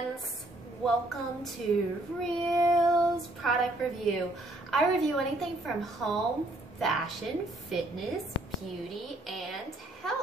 friends. Welcome to Realz Product Review. I review anything from home, fashion, fitness, beauty, and health.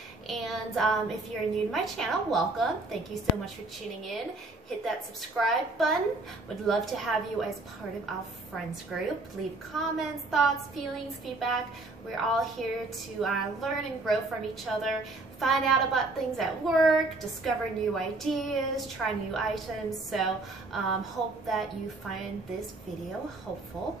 And um, if you're new to my channel, welcome. Thank you so much for tuning in. Hit that subscribe button. Would love to have you as part of our friends group. Leave comments, thoughts, feelings, feedback. We're all here to uh, learn and grow from each other, find out about things at work, discover new ideas, try new items. So um, hope that you find this video helpful.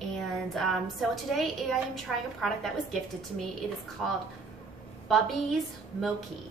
And um, so today I am trying a product that was gifted to me. It is called Bubbies Mochi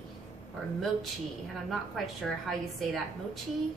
or Mochi, and I'm not quite sure how you say that. Mochi?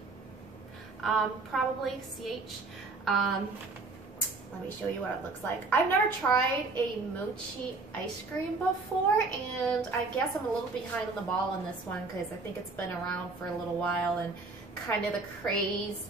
Um, probably CH. Um, let me show you what it looks like. I've never tried a mochi ice cream before, and I guess I'm a little behind on the ball on this one because I think it's been around for a little while and kind of the craze.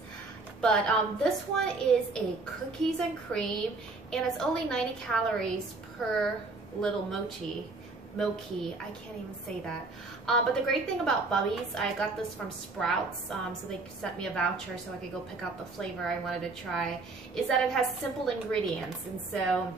But um, this one is a cookies and cream, and it's only 90 calories per little mochi. Mochi. I can't even say that. Um, but the great thing about Bubbies, I got this from Sprouts, um, so they sent me a voucher so I could go pick out the flavor I wanted to try, is that it has simple ingredients. And so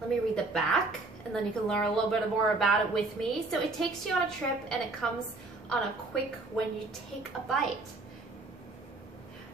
let me read the back and then you can learn a little bit more about it with me. So it takes you on a trip and it comes on a quick when you take a bite.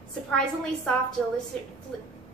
Surprisingly soft, delicious,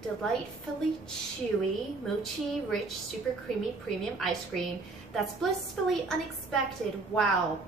delightfully chewy, mochi rich, super creamy premium ice cream that's blissfully unexpected. Wow.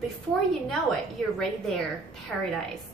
Before you know it, you're right there, paradise.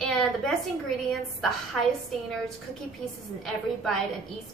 And the best ingredients, the highest standards, cookie pieces in every bite, and each,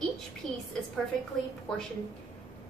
each piece is perfectly portioned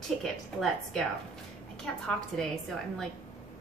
ticket. Let's go. I can't talk today, so I'm like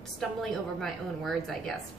stumbling over my own words, I guess.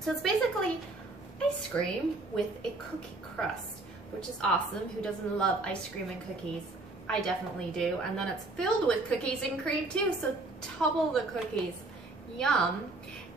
So it's basically ice cream with a cookie crust, which is awesome. Who doesn't love ice cream and cookies? I definitely do. And then it's filled with cookies and cream too, so double the cookies. Yum.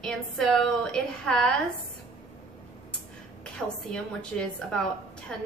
And so it has calcium, which is about 10,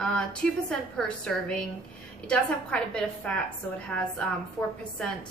2% uh, per serving. It does have quite a bit of fat, so it has 4% um,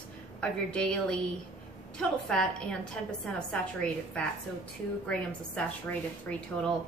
of your daily total fat and 10% of saturated fat, so 2 grams of saturated, 3 total.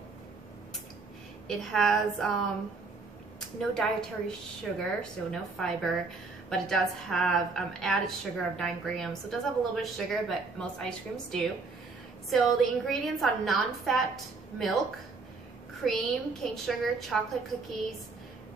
It has um, no dietary sugar, so no fiber, but it does have um, added sugar of 9 grams. So it does have a little bit of sugar, but most ice creams do. So the ingredients are non-fat milk, cream, cane sugar, chocolate cookies,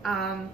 um,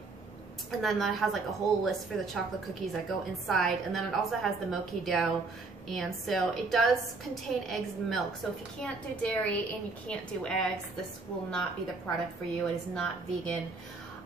and then that has like a whole list for the chocolate cookies that go inside. And then it also has the mochi dough. And so it does contain eggs and milk. So if you can't do dairy and you can't do eggs, this will not be the product for you. It is not vegan.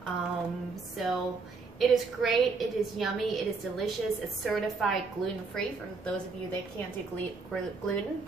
Um, so it is great, it is yummy, it is delicious, it's certified gluten-free for those of you that can't do gluten.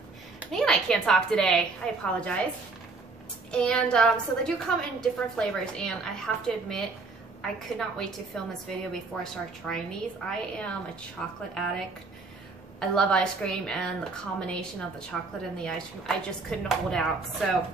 Man, I can't talk today, I apologize. And um, so they do come in different flavors and I have to admit, I could not wait to film this video before I start trying these. I am a chocolate addict. I love ice cream and the combination of the chocolate and the ice cream, I just couldn't hold out. So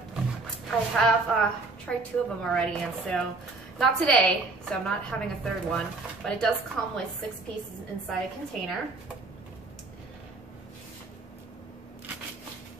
I have uh, tried two of them already and so not today, so I'm not having a third one, but it does come with six pieces inside a container.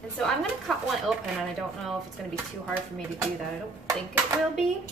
And so I'm gonna cut one open and I don't know if it's gonna be too hard for me to do that. I don't think it will be.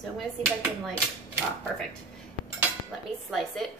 So I'm gonna see if I can like, ah, perfect. Let me slice it.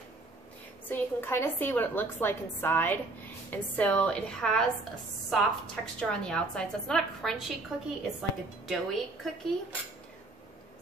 So you can kind of see what it looks like inside. And so it has a soft texture on the outside. So it's not a crunchy cookie, it's like a doughy cookie.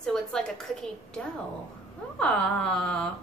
So it's like a cookie dough. Ah.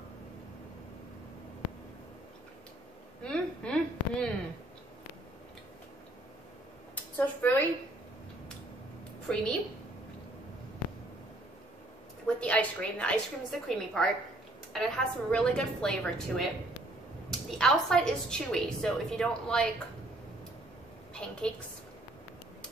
Mm hmm hmm. So it's very creamy with the ice cream. Is the creamy part. And it has some really good flavor to it. The outside is chewy, so if you don't like pancakes,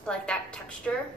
like that texture,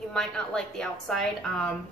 you might not like the outside. Um,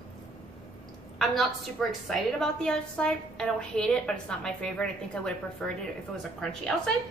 I'm not super excited about the outside. I don't hate it, but it's not my favorite. I think I would have preferred it if it was a crunchy outside.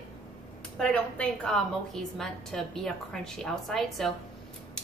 But I don't think uh, mochi's meant to be a crunchy outside, so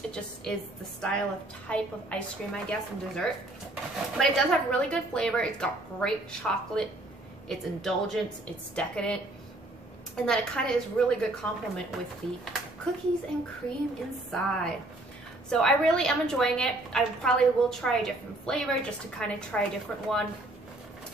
it just is the style of type of ice cream, I guess, and dessert. But it does have really good flavor. It's got great chocolate. It's indulgent. It's decadent. And that it kind of is really good complement with the cookies and cream inside. So I really am enjoying it. I probably will try a different flavor just to kind of try a different one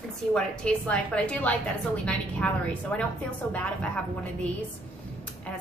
and see what it tastes like. But I do like that it's only 90 calories, so I don't feel so bad if I have one of these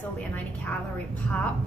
it's only a 90 calorie pop.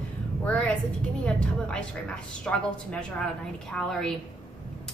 If you give me a tub of ice cream, I struggle to measure out a 90 calorie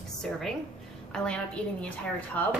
serving. I land up eating the entire tub.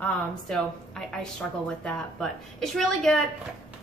Um, so I, I struggle with that, but it's really good.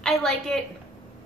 I like it.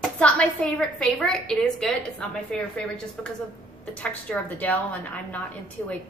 It's not my favorite favorite. It is good. It's not my favorite favorite just because of the texture of the dough and I'm not into a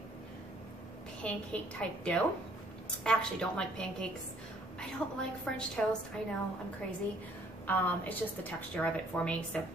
pancake type dough. I actually don't like pancakes. I don't like French toast. I know, I'm crazy. Um, it's just the texture of it for me. So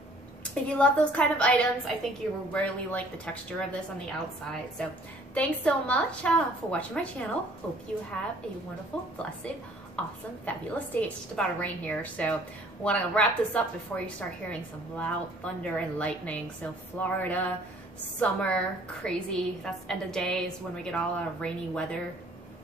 if you love those kind of items, I think you will really like the texture of this on the outside. So thanks so much uh, for watching my channel. Hope you have a wonderful, blessed, awesome, fabulous day. It's just about to rain here, so want to wrap this up before you start hearing some loud thunder and lightning. So Florida, summer, crazy. That's end of days when we get all our rainy weather.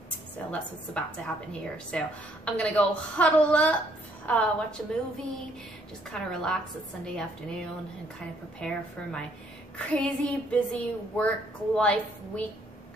So that's what's about to happen here. So I'm gonna go huddle up, uh, watch a movie, just kind of relax. It's Sunday afternoon and kind of prepare for my crazy, busy work life week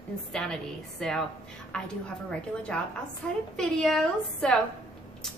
insanity. So I do have a regular job outside of videos. So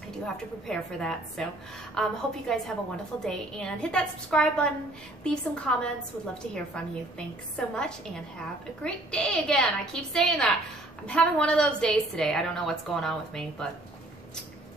I do have to prepare for that. So um, hope you guys have a wonderful day and hit that subscribe button, leave some comments. Would love to hear from you. Thanks so much and have a great day again. I keep saying that. I'm having one of those days today. I don't know what's going on with me, but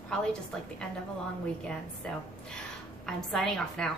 probably just like the end of a long weekend. So I'm signing off now.